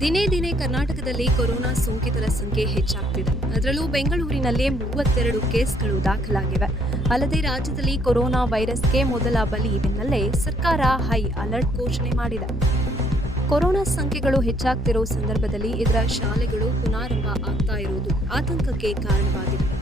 ಕರ್ನಾಟಕದಲ್ಲಿ ಕೊರೋನಾ ಸೋಂಕಿತರ ಸಂಖ್ಯೆ ಹೆಚ್ಚಾಗ್ತಿದೆ. ಅದರಲ್ಲೂ ಬೆಂಗಳೂರಿನಲ್ಲೇ ಮೂವತ್ತೆರಡು ಕೇಸ್ಗಳು ದಾಖಲಾಗಿವೆ. ಅಲ್ಲದೆ ರಾಜ್ಯದಲ್ಲಿ ಕೊರೋನಾ ವೈರಸ್ಗೆ ಮೊದಲ ಬಲಿ ಬೆನ್ನಲ್ಲೇ ಸರ್ಕಾರ ಹೈ ಅಲರ್ಟ್ ಘೋಷಣೆ ಮಾಡಿದೆ. ಕೊರೋನಾ ಸಂಖ್ಯೆಗಳು ಹೆಚ್ಚಾಗ್ತಿರೋ ಸಂದರ್ಭದಲ್ಲಿ ಇದರ ಶಾಲೆಗಳು ಪುನಾರಂಭ ಆಗ್ತಾ ಇರುವುದು ಆತಂಕಕ್ಕೆ ಕಾರಣವಾಗಿದೆ.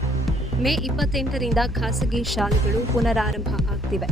ಮೇ ಇಪ್ಪತ್ತೆಂಟರಿಂದ ಖಾಸಗಿ ಶಾಲೆಗಳು ಪುನರಾರಂಭ ಆಗ್ತಿವೆ.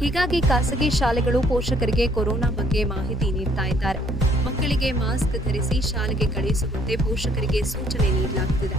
ಹೀಗಾಗಿ ಖಾಸಗಿ ಶಾಲೆಗಳು ಪೋಷಕರಿಗೆ ಕೊರೋನಾ ಬಗ್ಗೆ ಮಾಹಿತಿ ನೀಡ್ತಾ ಇದ್ದಾರೆ. ಮಕ್ಕಳಿಗೆ ಮಾಸ್ಕ್ ಧರಿಸಿ ಶಾಲೆಗೆ ಕಳುಹಿಸುವಂತೆ ಪೋಷಕರಿಗೆ ಸೂಚನೆ ನೀಡಲಾಗುತ್ತಿದೆ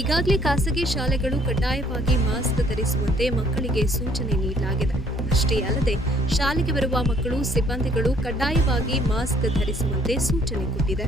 ಈಗಾಗಲೇ ಖಾಸಗಿ ಶಾಲೆಗಳು ಕಡ್ಡಾಯವಾಗಿ ಮಾಸ್ಕ್ ಧರಿಸುವಂತೆ ಮಕ್ಕಳಿಗೆ ಸೂಚನೆ ನೀಡಲಾಗಿದೆ. ಅಷ್ಟೇ ಅಲ್ಲದೆ, ಶಾಲೆಗೆ ಬರುವ ಮಕ್ಕಳು, ಸಿಬ್ಬಂದಿಗಳು ಕಡ್ಡಾಯವಾಗಿ ಮಾಸ್ಕ್ ಧರಿಸುವಂತೆ ಸೂಚನೆ ಕೊಟ್ಟಿದೆ.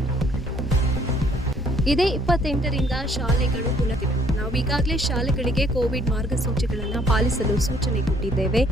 ಇದೇ ಇಪ್ಪತ್ತೆಂಟರಿಂದ ಶಾಲೆಗಳು ಕುಲತಿವೆ ನಾವು ಈಗಾಗಲೇ ಶಾಲೆಗಳಿಗೆ ಕೋವಿಡ್ ಮಾರ್ಗಸೂಚಿಗಳನ್ನು ಪಾಲಿಸಲು ಸೂಚನೆ ಕೊಟ್ಟಿದ್ದೇವೆ.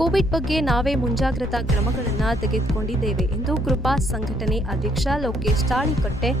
ಕೋವಿಡ್ ಬಗ್ಗೆ ನಾವೇ ಮುಂಜಾಗ್ರತಾ ಕ್ರಮಗಳನ್ನು ತೆಗೆದುಕೊಂಡಿದ್ದೇವೆ ಎಂದು ಕೃಪಾ ಸಂಘಟನೆ ಅಧ್ಯಕ್ಷ ಲೋಕೇಶ್ ತಾಳಿಕಟ್ಟೆ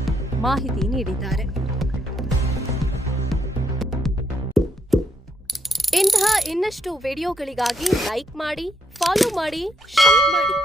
ಮಾಹಿತಿ ನೀಡಿದ್ದಾರೆ. ಇಂತಹ ಇನ್ನಷ್ಟು ವಿಡಿಯೋಗಳಿಗಾಗಿ ಲೈಕ್ ಮಾಡಿ, ಫಾಲೋ ಮಾಡಿ, ಶೇರ್ ಮಾಡಿ.